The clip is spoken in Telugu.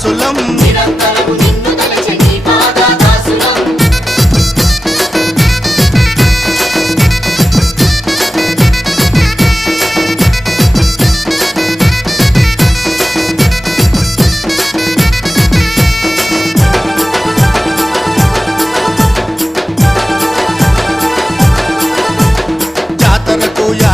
సులం నిరంతరము